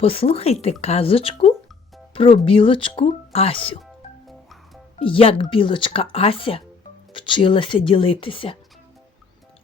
Послухайте казочку про білочку Асю. Як білочка Ася вчилася ділитися.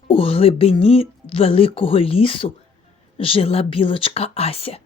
У глибині великого лісу жила білочка Ася.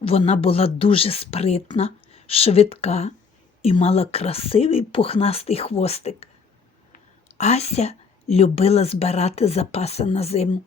Вона була дуже спритна, швидка і мала красивий пухнастий хвостик. Ася любила збирати запаси на зиму.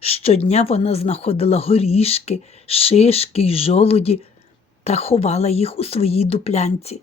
Щодня вона знаходила горішки, шишки й жолуді та ховала їх у своїй дуплянці.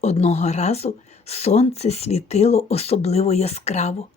Одного разу сонце світило особливо яскраво.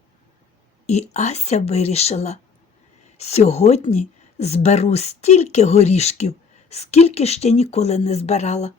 І Ася вирішила, сьогодні зберу стільки горішків, скільки ще ніколи не збирала.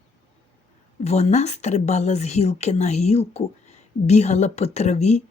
Вона стрибала з гілки на гілку, бігала по траві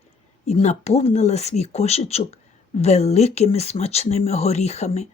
і наповнила свій кошечок великими смачними горіхами.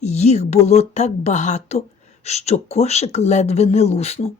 Їх було так багато, що кошик ледве не луснув.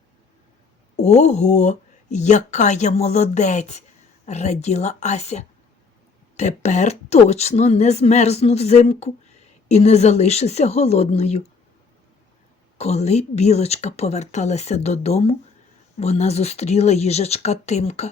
Ого, яка я молодець, раділа Ася. Тепер точно не змерзну взимку і не залишуся голодною. Коли білочка поверталася додому, вона зустріла їжачка Тимка.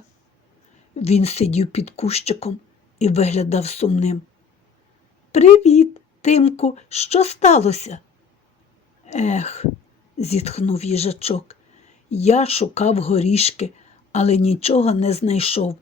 Він сидів під кущиком і виглядав сумним. Привіт, Тимку, що сталося? Ех, зітхнув їжачок. Я шукав горішки, але нічого не знайшов.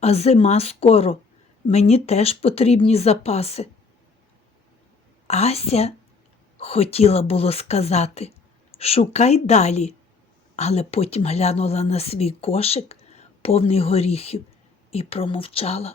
А зима скоро, мені теж потрібні запаси. Ася хотіла було сказати шукай далі, але потім глянула на свій кошик, повний горіхів, і промовчала.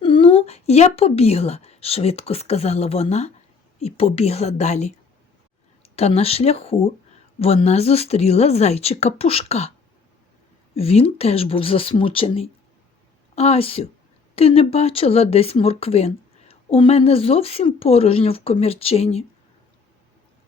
Ну, я побігла, швидко сказала вона і побігла далі. Та на шляху вона зустріла зайчика пушка. Він теж був засмучений. Асю, ти не бачила десь морквин? У мене зовсім порожньо в комірчині.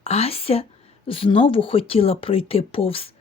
Ася знову хотіла пройти повз,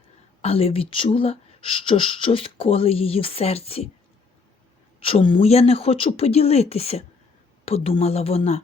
але відчула, що щось коле її в серці. Чому я не хочу поділитися? подумала вона.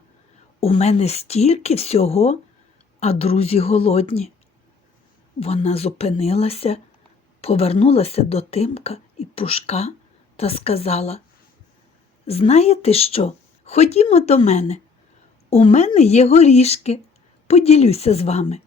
У мене стільки всього, а друзі голодні. Вона зупинилася, повернулася до Тимка і Пушка та сказала: Знаєте що? Ходімо до мене. У мене є горішки, поділюся з вами.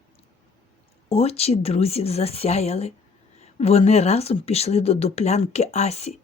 Очі друзів засяяли. Вони разом пішли до дуплянки Асі,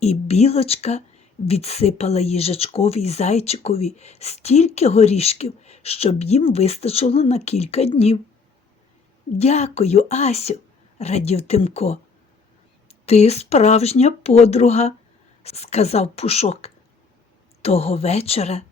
і білочка відсипала їжачкові й зайчикові стільки горішків, щоб їм вистачило на кілька днів. Дякую, Асю, радів Тимко. Ти справжня подруга, сказав Пушок. Того вечора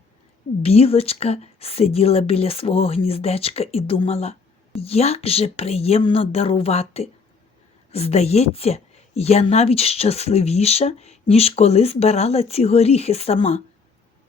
білочка сиділа біля свого гніздечка і думала, як же приємно дарувати. Здається, я навіть щасливіша, ніж коли збирала ці горіхи сама.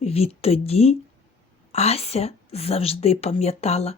Відтоді Ася завжди пам'ятала,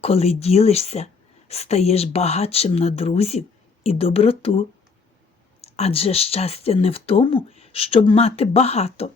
коли ділишся, стаєш багатшим на друзів і доброту. Адже щастя не в тому, щоб мати багато,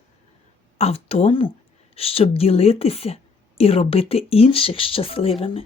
а в тому, щоб ділитися і робити інших щасливими.